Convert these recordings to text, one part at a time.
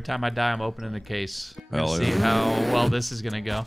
Every time I die, I'm opening the case. We're Hell see yeah. how well this is gonna go.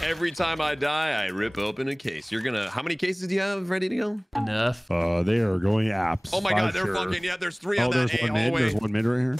Every time I die, I rip open a case. You're gonna. How many cases do you have ready to go? Enough. Uh, they are going apps. Oh my god, they're sure. fucking. Yeah, there's three Oh, on there's that A one all mid. There's one mid right here.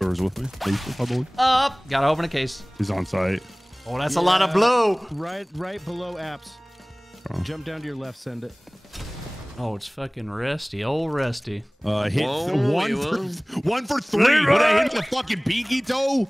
Whoever's with me. Lisa, I believe. Up. Gotta open a case. He's on site. Oh, that's a lot of blue. Right, right below apps. Oh. Jump down to your left. Send it. Oh, it's fucking Rusty. Old Rusty. Uh, hit Whoa, one for won't. one for three. Would I hit the fucking pinky toe?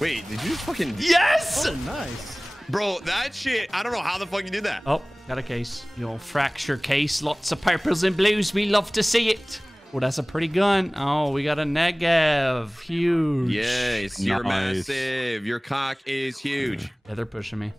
Wait, did you just fucking? Yes. Oh, nice. Bro, that shit. I don't know how the fuck you did that. Oh, got a case. Your fracture case. Lots of purples and blues. We love to see it. Oh, that's a pretty gun. Oh, we got a Negev. Huge. Yes, you're Nice. massive. Your cock is huge. Yeah, they're pushing me.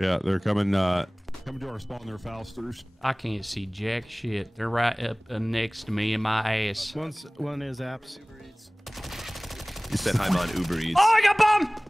Yeah, they're coming. Uh, coming to our spawn. They're I can't see jack shit. They're right up uh, next to me in my ass. One's, one is apps. You said I'm on Uber Eats. Oh, I got bombed.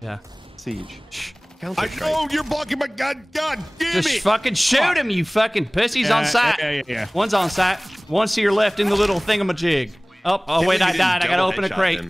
Yeah. Siege. I know you're blocking my gun. God damn Just it! fucking shoot him, you fucking pussies on Yeah, site. yeah, yeah, yeah. One's on site. One's to your left in the little thingamajig. Oh, oh wait, I died. I gotta open a crate.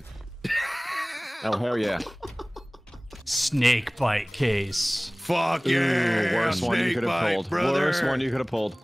Oh hell yeah. Snakebite case. Fuck Ooh, yeah. worst one you could have bite, pulled. brother. Worst one you could have pulled.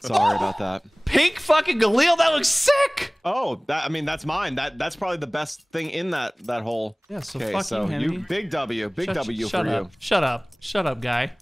Sorry about that. Pink fucking Galil, that looks sick. Oh, that I mean that's mine. That that's probably the best thing in that that whole. Yeah, so okay, fucking so Henry. you big W, big Shut, W shut for up. you. Shut up. Shut up, guy.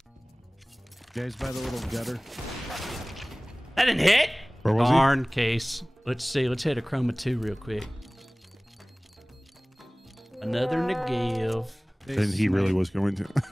Guys by the little gutter. That didn't hit. Where was he? Darn case. Let's see. Let's hit a chroma 2 real quick. Another Negev. They And he really was going to.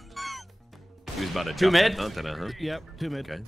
He was about to Two drop mid? that Nothing, huh? Yep, two mid. Okay.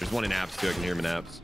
There's one in apps too. I can hear him in apps.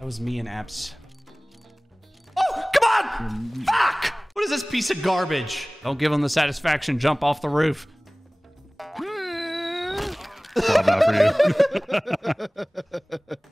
That was me in apps. Oh, come on! Fuck! What is this piece of garbage? Don't give him the satisfaction. Jump off the roof. For you.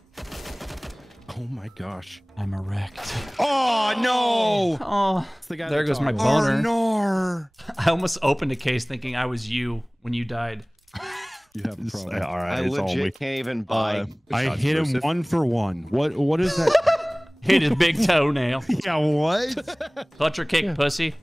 Oh my gosh. I'm erect. Oh no! Oh, the guy there that goes my talks. Oh boner. no! I almost opened a case thinking I was you when you died. You have a It's- problem. All right, I it's all me. legit can't even buy. Uh, I shot, hit him one for one. What? What is that? Hit his big toenail. yeah, what? Clutch or kick, pussy.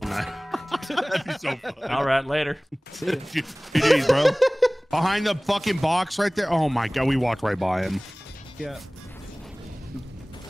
That'd be so fun. All right, later. GG's, bro. Behind the fucking box right there. Oh my god, we walked right by him. Yeah.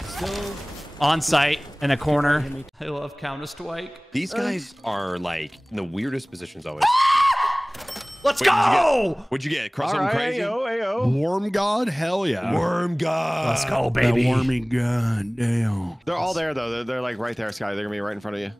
Still. On site in a corner. I love Counter Strike. These guys are like in the weirdest positions always. Ah! Let's Wait, did you go! What'd you get? Cross All something right, crazy? ayo, ayo. Worm god? Hell yeah. Worm god. Let's go, That baby. wormy god. Damn. They're all there though. They're, they're like right there, Sky. They're gonna be right in front of you.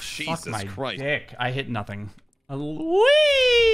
Jesus Fuck my Christ. dick. I hit nothing. A wee!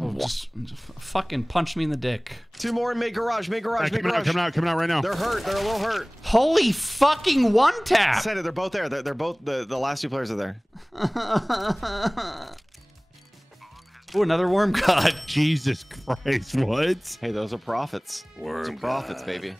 Oh, just, just fucking punch me in the dick. Two more in mid garage, mid garage, mid coming out, garage. coming out, coming out right now. They're hurt. They're a little hurt. Holy fucking one tap! Said it. They're both there. They're, they're both the the last two players are there. Ooh, another worm god. Jesus Christ, what? Hey, those are profits. Those are Worm profits, baby.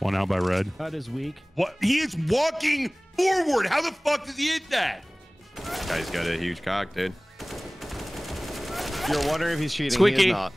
One out by red. That is weak. What? He is walking forward. How the fuck does he hit that? Guy's got a huge cock, dude. You're wondering if he's cheating. He Squeaky. is not.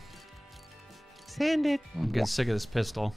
I'm getting sick of this pistol.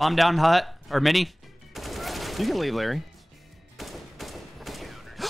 I'm down hut or mini. You can leave, Larry.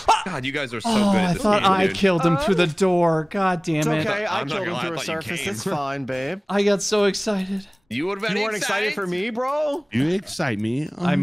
Ah! God, you guys are so Oh, good at I this thought game, I dude. killed him uh, through the door. God damn it. It's okay. I I'm killed him through a surface. It's fine, babe. I got so excited. You would have You weren't excited for me, bro? You excite me. I um,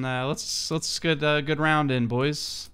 mean, uh, let's let's get a good round in, boys.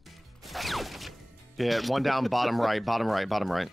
Yeah, one down, bottom right, bottom right, bottom right.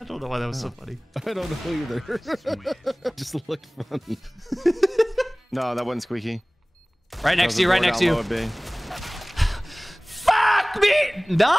I don't know why that was so funny. I don't know either. Just looked funny. No, that wasn't squeaky. Right next to you, right next to you. Be. Fuck me! None?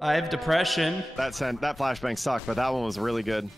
I have depression. That sent that flashbang sucked, but that one was really good.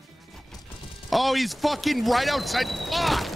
oh, he's fucking right outside. Fuck!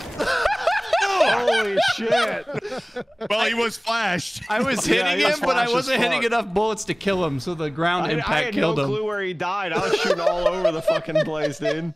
Holy shit! Well, he was flashed. I was hitting he was him, but I wasn't hitting enough bullets to kill him, so the ground I, I impact had killed no him. clue where he died. I was shooting all over the fucking place, dude.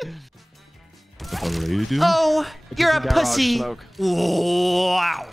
What do you do? Oh, you're a Garage pussy. smoke. Wow.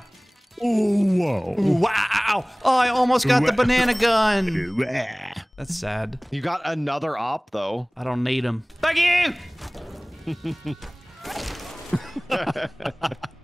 Oh, whoa. Wow. Oh, I almost got the banana gun. That's sad. You got another op though. I don't need him. Fuck you!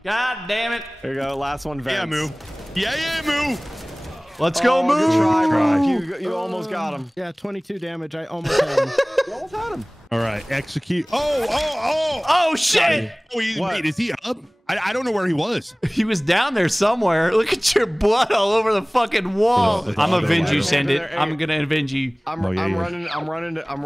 God damn it. There you go. Last one. Vents. Yeah, move. Yeah, yeah, move. Let's oh, go, Oh, move. Good try, Try. bro. You, you almost got him. Yeah, 22 damage. I almost had him. You almost had him. All right, execute. Oh, oh, oh. Oh, shit. Oh, he, What? wait, is he up? I, I don't know where he was. He was down there somewhere. Look at your blood all over the fucking wall. Oh, I'm avenge you, we send it. There, I'm gonna avenge you. I'm, Oh, yeah, I'm yeah. running. I'm running. To, I'm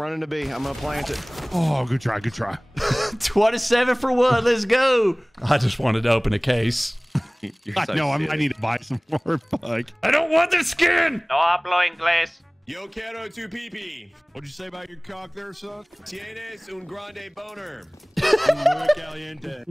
running to B. I'm gonna plant it. Oh, good try, good try. 27 for one. Let's go. I just wanted to open a case. You're I so know, I'm, I need to buy some more. Fuck. I don't want the skin. No I'm blowing inglés. Yo quiero tu pipi. What'd you say about your cock there, son? Tienes un grande boner. Muy caliente.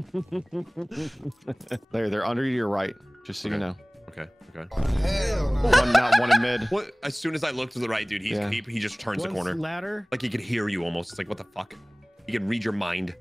There, they're under to your right. Just so you know. Okay, okay. One, not one in mid. What? As soon as I look to the right, dude, he's, Yeah. he, he just turns the corner. ladder. Like he could hear you almost. It's like, what the fuck? He can read your mind.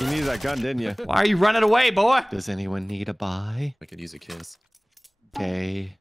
You needed that gun, didn't you? Why are you running away, boy? Does anyone need a buy? I could use a kiss. Okay.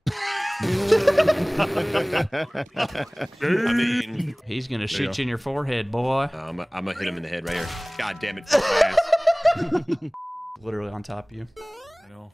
I mean, He's gonna you shoot go. you in your forehead, boy. Uh, I'm, I'm gonna hit him in the head right here. God damn it. fuck my ass. Literally on top of you. I know.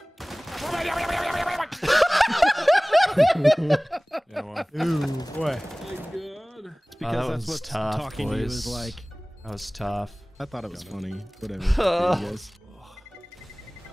yeah, well, Ooh, boy. Oh, Because that that's was what tough, talking to you boys. is like. That was tough. I thought it was funny. Whatever. There you guys.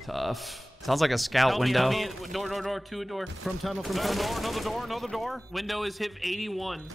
Tough. Sounds like a scout help me, window. help me. Door, door, door, two door. From tunnel, from Another tunnel. door, another door, another door. Window is hit 81.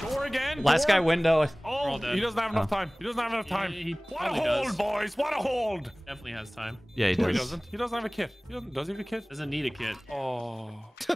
Door again. Last door. guy window. Oh, all he doesn't have enough Oh. time. He doesn't have enough time. Yeah, he what a hold, does. boys. What a hold. Definitely has time. Yeah, he No, he does. doesn't. He doesn't have a kit. He doesn't. Does he have a kit? Doesn't need a kit. Oh.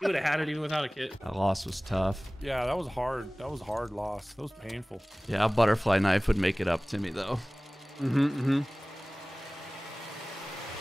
He would have had it even without a kit. That loss was tough. Yeah, that was hard. That was hard loss. That was painful. Yeah, a butterfly knife would make it up to me though. Mm-hmm, mm-hmm.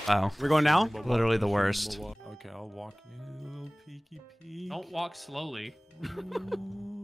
Wow. We're going now? Literally the worst. Okay, I'll walk in a little peeky peek. Don't walk slowly.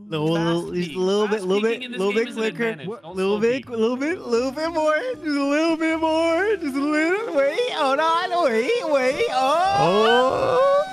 Little, little, Fast a little bit, Fast little bit, in this little bit is quicker. advantage. Little bit, peek. little bit, a little bit more. Just a little bit more. Just a little. Wait, hold on. Wait, wait. Oh. oh.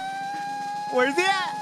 Where's he at?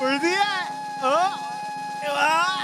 Where's he at? Oh. Ah.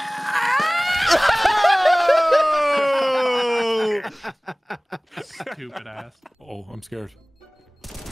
Stupid ass. Oh, I'm scared.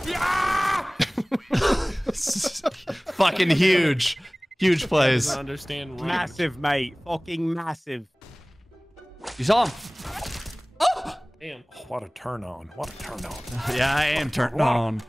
Fucking huge. Huge plays. Doesn't understand range. Massive, mate. Fucking massive. You saw him. Oh! Damn. Oh, what a turn on. What a turn on. Yeah, I am turned on.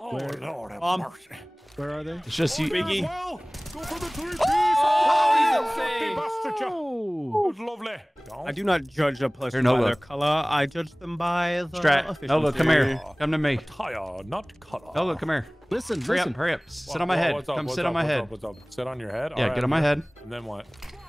Oh, Where- Lord have Um, mercy. Where are they? It's just you. Biggie. Well, go for the three piece. Oh, he's He insane. busted you. Oh. It was lovely. I do not judge a person Here, by their color. I judge them by the Strat. efficiency. Nova, come here. Come to me. Tire, not color. Nova, come here. Listen, Hurry listen. up, hurry up. Sit Wha- on my wha- head. up, Come sit up, on my what's head. Up, what's up? Sit on your head. Yeah, All get on my head. And then what?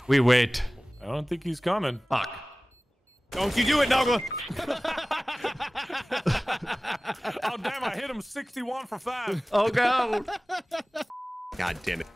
We wait. I don't think he's coming. Fuck. Don't you do it, Nogla. oh damn! I hit him 61 for five. Oh god. God damn it.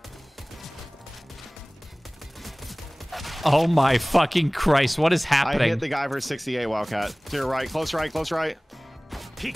Oh my fucking Christ. What is happening? I happening? hit the guy for 68 Wildcat. To your right, close right, close right.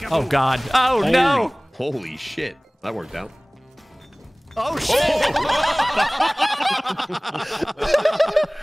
Oh god. Oh no. Holy shit. That worked out. Oh, oh! shit.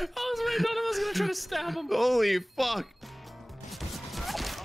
I was waiting on him. I was gonna try to stab him. Holy fuck.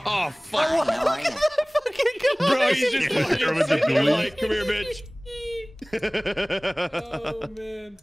Oh, fuck. Oh, look at that fucking god. Bro, he's just fucking Throw him in sitting there like, come here, bitch. Oh man.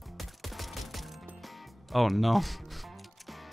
Oh no.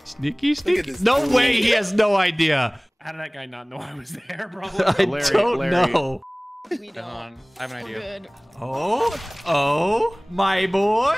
Sneaky, sneaky. No dude. way he has no idea. How did that guy not know I was there, bro? I Larry, don't Larry. know. We don't. I have an We're good. Oh, oh, my boy.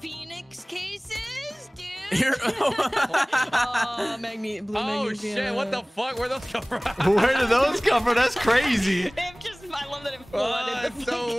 Phoenix cases, dude. oh, Magne- blue oh magnesium. shit! What the fuck? Where those come from? Where did those come from? That's crazy. It just, I love that it Oh, flooded. the that's so fucking-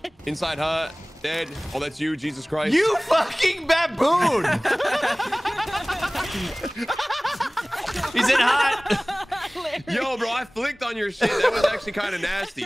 weird. Inside hut. Dead. Oh, that's you, Jesus Christ. You fucking baboon. He's in hot. Yo, bro, I flicked on your shit. That was actually kind of nasty.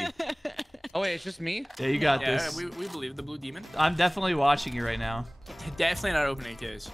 Oh wait, it's just me? Yeah, you got Yeah, this. we, we believe the blue demon. I'm definitely watching you right now. Definitely not opening case.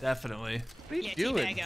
Definitely. What are you yeah, doing?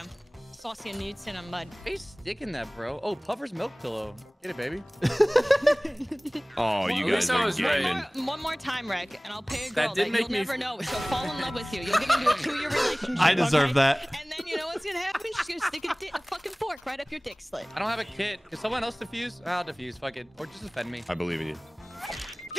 Teabag him. saucy and nudes in them, bud. Hey, stick in that, bro. Oh, Puffer's milk pillow. Get it, baby. Oh, you At guys least I are was One gaming. more, one more time, Rick, and I'll pay a That girl did that, make you'll me never know. She'll fall in love with you. You'll get into a two-year relationship. I deserve okay? that. And then you know what's gonna happen? She's gonna stick a, di- a fucking fork right up your dick slit. I don't have a kit. Can someone else defuse? I'll defuse. Fuck it. Or just defend me. I believe in you.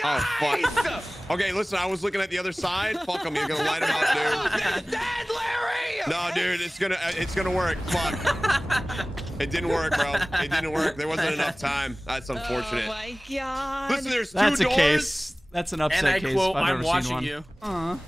Oh fuck. Okay, listen. I was looking at the other side. Fuck them. You're gonna light him up, dude. Dead, Larry! No, dude. It's gonna. uh, It's gonna work. Fuck. It didn't work, bro. It didn't work. There wasn't enough time. That's unfortunate. Oh my god. Listen, there's two That's a case. That's an upset And I case. quote, if I've I'm ever watching seen one. you.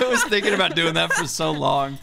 I was thinking about doing that for so long.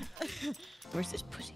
Where's this pussy?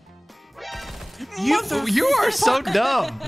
You, you are so dumb.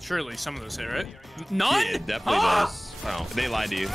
Surely some of those hit, right? None? Yeah, definitely does. Oh, they lied to you.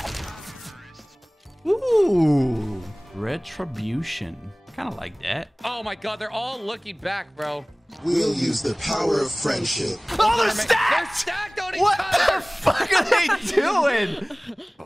Ooh, retribution. Kind of like that. Oh my god, they're all looking back, bro. We'll use the power of friendship. Oh, they're stacked! They're stacked. stacked on each What other. the fuck are they doing?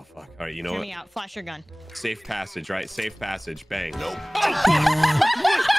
Oh fuck. All right, you know Hear what? me out. Flash your gun. Safe passage, right? Safe passage. Bang. Nope.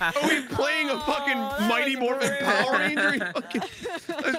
Are we playing a fucking oh, Mighty Morphin Power Ranger? Fucking-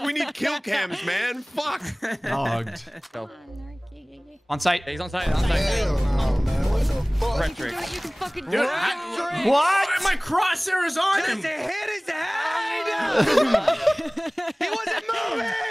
we need kill cams, man. Fuck. Dogged. Go. On site. Hey, he's on site. On site. Hell no, oh, man. What the fuck? Rectrixx. can do it. You can fucking do it. I- What? my crosshair is on him. hit his head! He wasn't moving!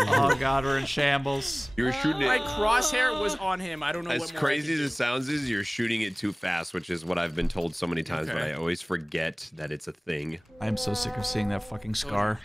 Oh god, we're in shambles. You're shooting My crosshair was on him. I don't know As what crazy as it sounds, is you're shooting it too fast, which is what I've been told so many times, but I always forget that it's a thing. I am so sick of seeing that fucking oh, scar.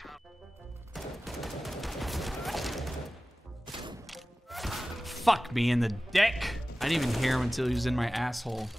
Fuck me in the dick. I didn't even hear him until he was in my asshole.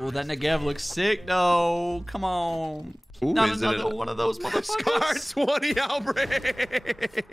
Oh, that Negev looks sick though. Come on. Ooh, Not another a- one of those Scar motherfuckers. 20 outbreak.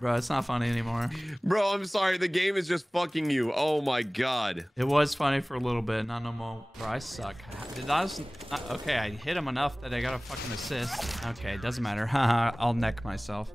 Bro, it's not funny anymore. Bro, I'm sorry. The game is just fucking you. Oh my god. It was funny for a little bit, not no more. Bro, I suck. Did I just, uh, okay, I hit him enough that I got a fucking assist. Okay, it doesn't matter. I'll neck myself.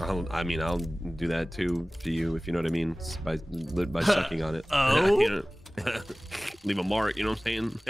I'll, I mean, I'll do that too to you if you know what I mean. By by sucking on it. Oh? Leave a mark. You know what I'm saying?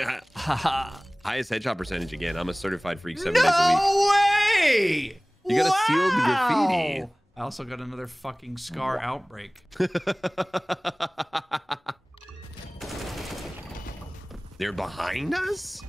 Haha. Highest headshot percentage again. I'm a certified freak seven days a week. No way! You got a sealed graffiti. Wow. I also got another fucking scar outbreak. They're behind us.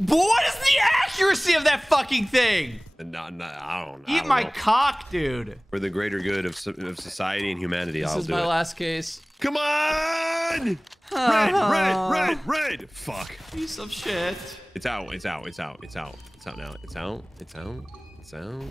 But what is the accuracy of that fucking thing? No, no, I don't. I Eat don't my know. cock, dude. For the greater good of, of society and humanity, This I'll do it. This is my last case. Come on! Red, red, red, red. Fuck. Piece of shit. It's out. It's out. It's out. It's out. It's out now. It's out. It's out. It's out.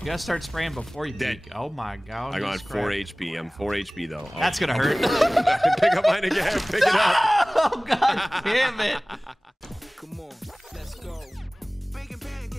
You gotta start spraying before you Dead. peek. Oh my god. I got 4 cracked. HP. I'm 4 HP though. Oh, That's gonna hurt. pick up mine again. Pick it up. oh god damn it. Come on, let's go. Bacon.